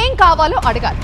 ఏం కావాలో అడగాలి.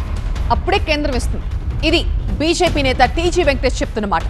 అప్పుడే కేంద్రం ఇస్తుంది. ఇది బీజేపీ నేత టీజీ వెంకటేష్ చెప్తున్న మాట.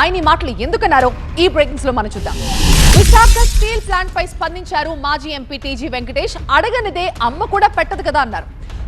ఆయన మాటలు ఎందుకన్నారో ఈ బ్రేకింగ్స్లో మనం చూద్దాం. విశాఖ స్టీల్ ప్లాంట్ పై స్పందించారు మాజీ ఎంపీ టీజీ వెంకటేష్. అడగనిదే అమ్మ కూడా పెట్టదు కదా అన్నారు.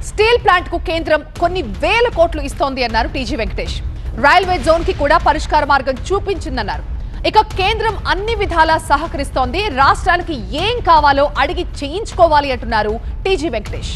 స్టీల్ ప్లాంట్కు కేంద్రం కొన్ని వేల కోట్లు ఇస్తోంది అన్నారు టీజీ వెంకటేష్. రైల్వే జోన్కి కూడా పరిష్కార మార్గం చూపించిందన్నారు. ఇక కేంద్రం అన్ని విధాలా సహకరిస్తోంది. రాష్ట్రానికి ఏం కావాలో అడిగి చేయించుకోవాలి అంటున్నారు టీజీ వెంకటేష్.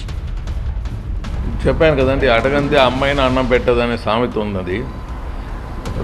చెప్పాను కదండి అడగంది అమ్మాయిని అన్నం పెట్టదనే సామెత ఉన్నది.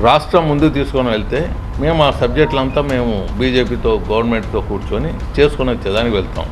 రాష్ట్రం ముందుకు తీసుకొని వెళ్తే మేము ఆ సబ్జెక్టులంతా మేము బీజేపీతో గవర్నమెంట్తో కూర్చొని చేసుకుని వచ్చేదానికి వెళ్తాం.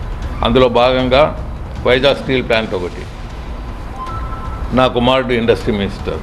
అందులో భాగంగా వైజాగ్ స్టీల్ ప్లాంట్ ఒకటి. నా కుమారుడు ఇండస్ట్రీ మినిస్టర్.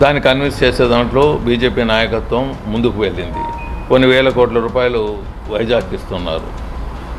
దాన్ని కన్విన్స్ చేసే దాంట్లో బీజేపీ నాయకత్వం ముందుకు వెళ్ళింది. కొన్ని వేల కోట్ల రూపాయలు వైజాగ్కి ఇస్తున్నారు.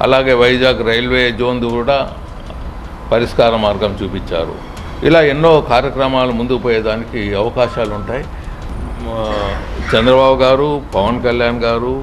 అలాగే వైజాగ్ రైల్వే జోన్ కూడా పరిష్కార మార్గం చూపించారు. ఇలా ఎన్నో కార్యక్రమాలు ముందుకు పోయేదానికి అవకాశాలు ఉంటాయి. చంద్రబాబు గారు పవన్ కళ్యాణ్ గారు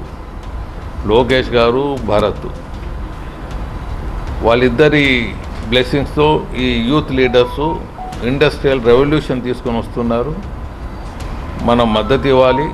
లోకేష్ గారు భరత్ వాళ్ళిద్దరి బ్లెస్సింగ్స్తో ఈ యూత్ లీడర్సు ఇండస్ట్రియల్ రెవల్యూషన్ తీసుకొని వస్తున్నారు. మనం మద్దతు ఇవ్వాలి.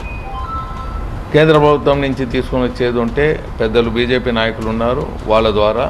కేంద్ర ప్రభుత్వం నుంచి తీసుకొని వచ్చేది ఉంటే పెద్దలు బీజేపీ నాయకులు ఉన్నారు. వాళ్ళ ద్వారా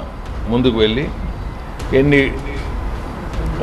ముందుకు వెళ్ళి ఎన్ని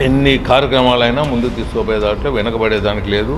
ఎన్ని కార్యక్రమాలైనా ముందుకు తీసుకుపోయే దాంట్లో వెనకబడేదానికి లేదు.